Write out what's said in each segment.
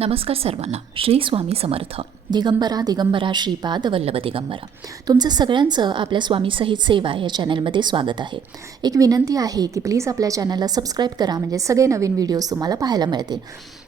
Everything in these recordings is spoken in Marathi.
नमस्कार सर्वांना. श्री स्वामी समर्थ. दिगंबरा दिगंबरा श्रीपाद वल्लभ दिगंबरा. तुमचं सगळ्यांचं आपल्या स्वामी सहित सेवा या चॅनलमध्ये स्वागत आहे. एक विनंती आहे की प्लीज आपल्या चॅनलला सबस्क्राईब करा म्हणजे सगळे नवीन व्हिडिओज तुम्हाला पाहायला मिळतील.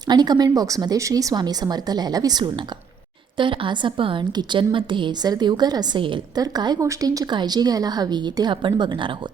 आणि कमेंट बॉक्समध्ये श्री स्वामी समर्थ लिहायला विसरू नका. तर आज आपण किचनमध्ये जर देवघर असेल तर काय गोष्टींची काळजी घ्यायला हवी ते आपण बघणार आहोत.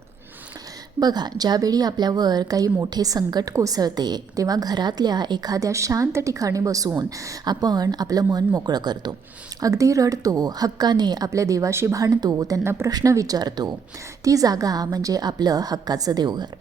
बघा ज्यावेळी आपल्यावर काही मोठे संकट कोसळते तेव्हा घरातल्या एखाद्या शांत ठिकाणी बसून आपण आपलं मन मोकळं करतो. अगदी रडतो हक्काने आपल्या देवाशी भांडतो त्यांना प्रश्न विचारतो. ती जागा म्हणजे आपलं हक्काचं देवघर.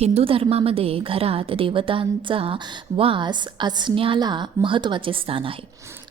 हिंदू धर्मामध्ये घरात देवतांचा वास असण्याला महत्त्वाचे स्थान आहे.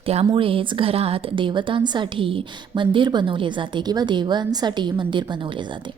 त्यामुळेच घरात देवतांसाठी मंदिर बनवले जाते किंवा देवांसाठी मंदिर बनवले जाते.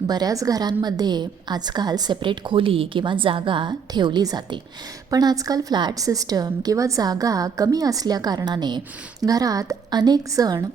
बऱ्याच घरांमध्ये आजकाल सेपरेट खोली किंवा जागा ठेवली जाते. पण आजकाल फ्लॅट सिस्टम किंवा जागा कमी असल्याकारणाने घरात अनेक जण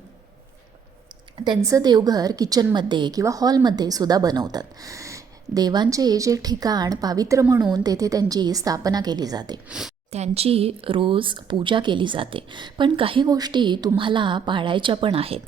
त्यांचं देवघर किचनमध्ये किंवा हॉलमध्ये सुद्धा बनवतात. देवांचे जे ठिकाण पावित्र म्हणून तेथे त्यांची स्थापना केली जाते. त्यांची रोज पूजा केली जाते. पण काही गोष्टी तुम्हाला पाळायच्या पण आहेत.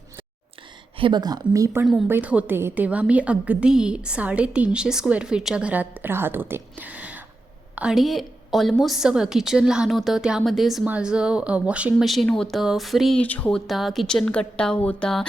हे बघा मी पण मुंबईत होते तेव्हा मी अगदी साडेतीनशे स्क्वेअर फीटच्या घरात राहत होते. आणि ऑलमोस्ट सगळं. किचन लहान होतं त्यामध्येच माझं वॉशिंग मशीन होतं फ्रीज होता किचन कट्टा होता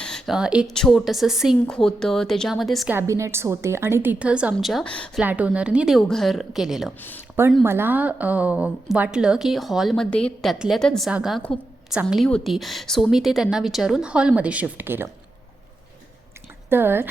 एक छोटंसं सिंक होतं त्याच्यामध्येच कॅबिनेट्स होते आणि तिथंच आमच्या फ्लॅट ओनरनी देवघर केलेलं. पण मला वाटलं की हॉलमध्ये त्यातल्या त्यात जागा खूप चांगली होती सो मी ते त्यांना विचारून हॉलमध्ये शिफ्ट केलं. तर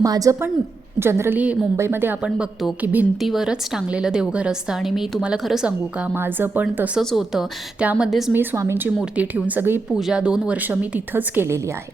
माझं पण जनरली मुंबईमध्ये आपण बघतो की भिंतीवरच टांगलेलं देवघर असतं. आणि मी तुम्हाला खरं सांगू का? माझं पण तसंच होतं. त्यामध्येच मी स्वामींची मूर्ती ठेवून सगळी पूजा दोन वर्ष मी तिथंच केलेली आहे.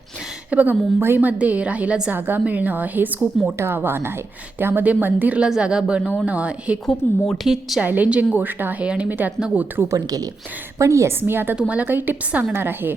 हे बघा मुंबईमध्ये राहायला जागा मिळणं हेच खूप मोठं आव्हान आहे. त्यामध्ये मंदिरला जागा बनवणं हे खूप मोठी चॅलेंजिंग गोष्ट आहे आणि मी त्यातनं गोथ्रू पण केली. पण येस मी आता तुम्हाला काही टिप्स सांगणार आहे.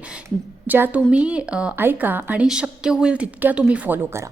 ज्या तुम्ही ऐका आणि शक्य होईल तितक्या तुम्ही फॉलो करा.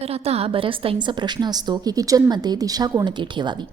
तर आता बऱ्याच ताईंचा प्रश्न असतो की किचनमध्ये दिशा कोणती ठेवावी?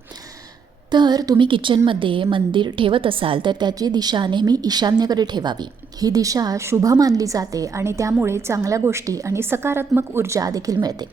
तर तुम्ही किचनमध्ये मंदिर ठेवत असाल तर त्याची दिशा नेहमी ईशान्येकडे ठेवावी. ही दिशा शुभ मानली जाते आणि त्यामुळे चांगल्या गोष्टी आणि सकारात्मक ऊर्जा देखील मिळते.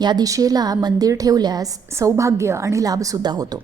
या दिशेला मंदिर ठेवल्यास सौभाग्य आणि लाभसुद्धा होतो.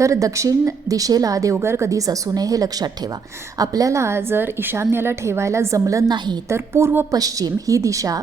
तर दक्षिण दिशेला देवघर कधीच असू नये हे लक्षात ठेवा. आपल्याला जर ईशान्येला ठेवायला जमलं नाही तर पूर्व पश्चिम ही दिशा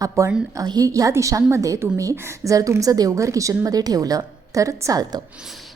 आपण ही ह्या दिशांमध्ये तुम्ही जर तुमचं देवघर किचनमध्ये ठेवलं तर चालतं.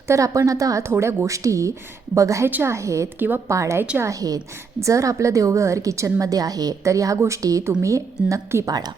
तर आपण आता थोड्या गोष्टी बघायच्या आहेत किंवा पाळायच्या आहेत. जर आपलं देवघर किचनमध्ये आहे तर ह्या गोष्टी तुम्ही नक्की पाळा.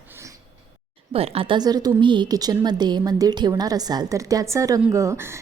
बरं आता जर तुम्ही किचनमध्ये मंदिर ठेवणार असाल तर त्याचा रंग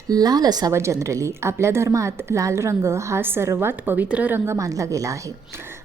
लाल असावा जनरली आपल्या धर्मात लाल रंग हा सर्वात पवित्र रंग मानला गेला आहे.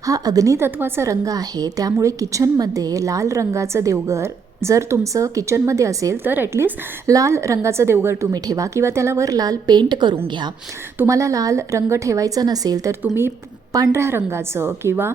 हा अग्नितत्वाचा रंग आहे. त्यामुळे किचनमध्ये लाल रंगाचं देवघर जर तुमचं किचनमध्ये असेल तर ॲटलिस्ट लाल रंगाचं देवघर तुम्ही ठेवा किंवा त्याला वर लाल पेंट करून घ्या. तुम्हाला लाल रंग ठेवायचा नसेल तर तुम्ही पांढऱ्या रंगाचं किंवा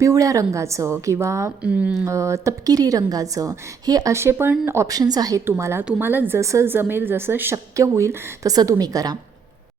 पिवळ्या रंगाचं किंवा तपकिरी रंगाचं हे असे पण ऑप्शन्स आहेत तुम्हाला. तुम्हाला जसं जमेल जसं शक्य होईल तसं तुम्ही करा.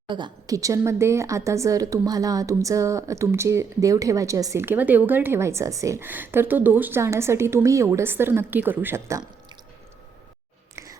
बघा किचनमध्ये आता जर तुम्हाला तुमचं तुमचे देव ठेवायचे असेल किंवा देवघर ठेवायचं असेल तर तो दोष जाण्यासाठी तुम्ही एवढंच तर नक्की करू शकता.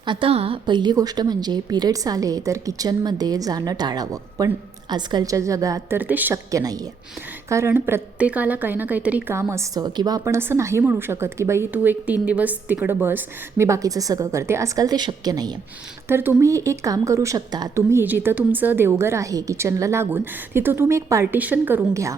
आता पहिली गोष्ट म्हणजे पिरियड्स आले तर किचनमध्ये जाणं टाळावं. पण आजकालच्या जगात तर ते शक्य नाही आहे कारण प्रत्येकाला काही ना काहीतरी काम असतं. किंवा आपण असं नाही म्हणू शकत की बाई तू एक तीन दिवस तिकडं बस मी बाकीचं सगळं करते. आजकाल ते शक्य नाही आहे तर तुम्ही एक काम करू शकता. तुम्ही जिथं तुमचं देवघर आहे किचनला लागून तिथं तुम्ही एक पार्टिशन करून घ्या.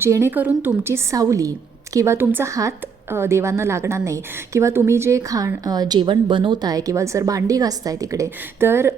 जेणेकरून तुमची सावली किंवा तुमचा हात देवांना लागणार नाही. किंवा तुम्ही जे खाण जेवण बनवताय किंवा जर भांडी घासताय तिकडे तर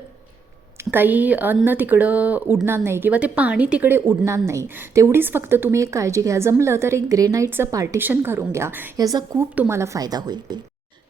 काही अन्न तिकडं उडणार नाही किंवा ते पाणी तिकडे उडणार नाही. तेवढीच फक्त तुम्ही एक काळजी घ्या. जमलं तर एक ग्रेनाईटचं पार्टिशन करून घ्या. याचा खूप तुम्हाला फायदा होईल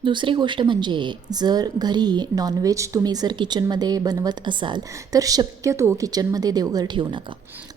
दुसरी गोष्ट म्हणजे जर घरी नॉनव्हेज तुम्ही जर किचनमध्ये बनवत असाल तर शक्यतो किचनमध्ये देवघर ठेवू नका.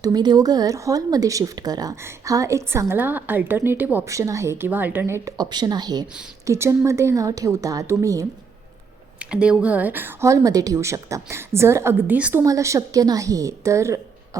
तुम्ही देवघर हॉलमध्ये शिफ्ट करा. हा एक चांगला अल्टरनेटिव्ह ऑप्शन आहे किंवा अल्टरनेट ऑप्शन आहे. किचनमध्ये न ठेवता तुम्ही देवघर हॉलमध्ये ठेवू शकता. जर अगदीच तुम्हाला शक्य नाही तर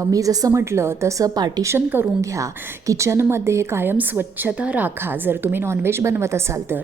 मी जसं म्हटलं तसं पार्टिशन करून घ्या. किचनमध्ये कायम स्वच्छता राखा जर तुम्ही नॉनव्हेज बनवत असाल तर.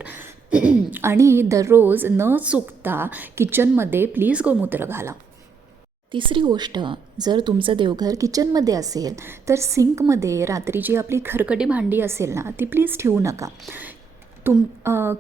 आणि दररोज न चुकता किचनमध्ये प्लीज गोमूत्र घाला. तिसरी गोष्ट जर तुमचं देवघर किचनमध्ये असेल तर सिंकमध्ये रात्री जी आपली खरकटी भांडी असेल ना ती प्लीज ठेवू नका. तुम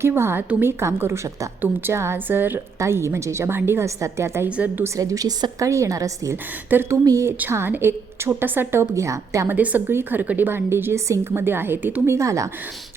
किंवा तुम्ही एक काम करू शकता. तुमच्या जर ताई म्हणजे ज्या भांडी घासतात त्या ताई जर दुसऱ्या दिवशी सकाळी येणार असतील तर तुम्ही छान एक छोटासा टब घ्या. त्यामध्ये सगळी खरकटी भांडी जी सिंकमध्ये आहे ती तुम्ही घाला.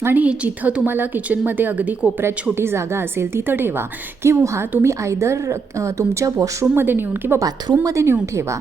आणि जिथं तुम्हाला किचनमध्ये अगदी कोपऱ्यात छोटी जागा असेल तिथं ठेवा. किंवा तुम्ही आयदर तुमच्या वॉशरूममध्ये नेऊन किंवा बाथरूममध्ये नेऊन ठेवा.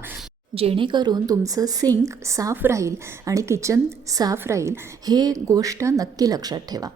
जेणेकरून तुमचं सिंक साफ राहील आणि किचन साफ राहील हे गोष्ट नक्की लक्षात ठेवा.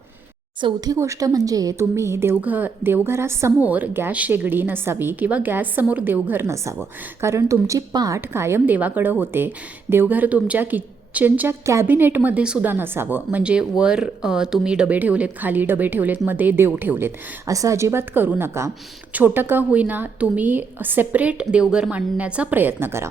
चौथी गोष्ट म्हणजे तुम्ही देवघर देवघरासमोर गॅस शेगडी नसावी किंवा गॅससमोर देवघर नसावं. कारण तुमची पाठ कायम देवाकडं होते. देवघर तुमच्या किचनच्या कॅबिनेटमध्ये सुद्धा नसावं. म्हणजे वर तुम्ही डबे ठेवलेत खाली डबे ठेवलेत मध्ये देव ठेवलेत. असं अजिबात करू नका. छोटं का होईना तुम्ही सेपरेट देवघर मांडण्याचा प्रयत्न करा.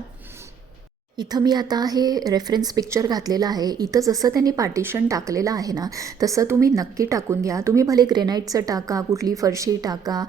इथं मी आता हे रेफरन्स पिक्चर घातलेलं आहे. इथं जसं त्यांनी पार्टिशन टाकलेलं आहे ना तसं तुम्ही नक्की टाकून घ्या. तुम्ही भले ग्रेनाईटचं टाका कुठली फरशी टाका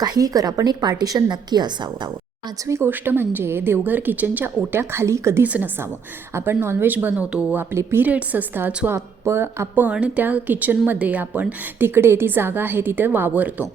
काही करा पण एक पार्टिशन नक्की असावं. पाचवी गोष्ट म्हणजे देवघर किचनच्या ओट्याखाली कधीच नसावं. आपण नॉनव्हेज बनवतो आपले पिरियड्स असतात सो आप आपण त्या किचनमध्ये आपण तिकडे ती जागा आहे तिथे वावरतो.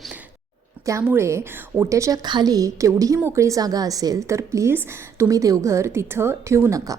त्यामुळे ओट्याच्या खाली केवढीही मोकळी जागा असेल तर प्लीज तुम्ही देवघर तिथं ठेवू नका.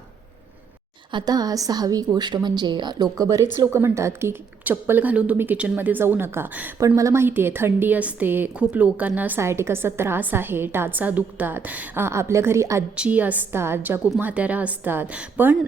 आता सहावी गोष्ट म्हणजे लोक बरेच लोक म्हणतात की चप्पल घालून तुम्ही किचनमध्ये जाऊ नका. पण मला माहिती आहे थंडी असते खूप लोकांना सायटिकाचा त्रास आहे टाचा दुखतात आपल्या घरी आजी असतात ज्या खूप म्हाताऱ्या असतात. पण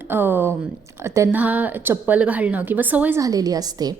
त्यांना चप्पल घालणं किंवा सवय झालेली असते.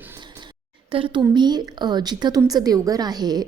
तर तुम्ही जिथं तुमचं देवघर आहे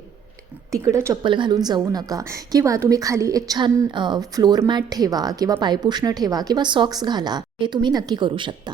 तिकडं चप्पल घालून जाऊ नका. किंवा तुम्ही खाली एक छान फ्लोअर मॅट ठेवा किंवा पायपुष्ण ठेवा किंवा सॉक्स घाला. हे तुम्ही नक्की करू शकता.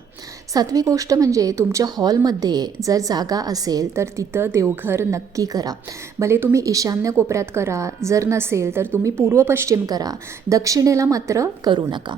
सातवी गोष्ट म्हणजे तुमच्या हॉलमध्ये जर जागा असेल तर तिथं देवघर नक्की करा. भले तुम्ही ईशान्य कोपऱ्यात करा. जर नसेल तर तुम्ही पूर्व पश्चिम करा. दक्षिणेला मात्र करू नका.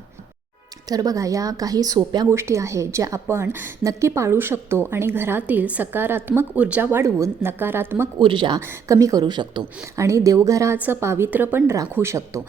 तर बघा या काही सोप्या गोष्टी आहेत ज्या आपण नक्की पाळू शकतो आणि घरातील सकारात्मक ऊर्जा वाढवून नकारात्मक ऊर्जा कमी करू शकतो आणि देवघराचं पावित्र्य पण राखू शकतो.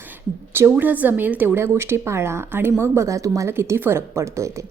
जेवढं जमेल तेवढ्या गोष्टी पाळा आणि मग बघा तुम्हाला किती फरक पडतो आहे ते.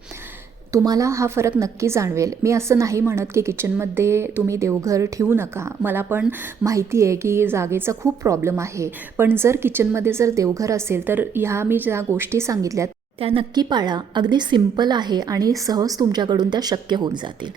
तुम्हाला हा फरक नक्की जाणवेल. मी असं नाही म्हणत की किचनमध्ये तुम्ही देवघर ठेवू नका. मला पण माहिती आहे की जागेचा खूप प्रॉब्लेम आहे. पण जर किचनमध्ये जर देवघर असेल तर ह्या मी ज्या गोष्टी सांगितल्यात त्या नक्की पाळा. अगदी सिंपल आहे आणि सहज तुमच्याकडून त्या शक्य होऊन जातील.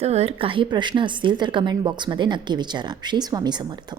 तर काही प्रश्न असतील तर कमेंट बॉक्समध्ये नक्की विचारा. श्री स्वामी समर्थ.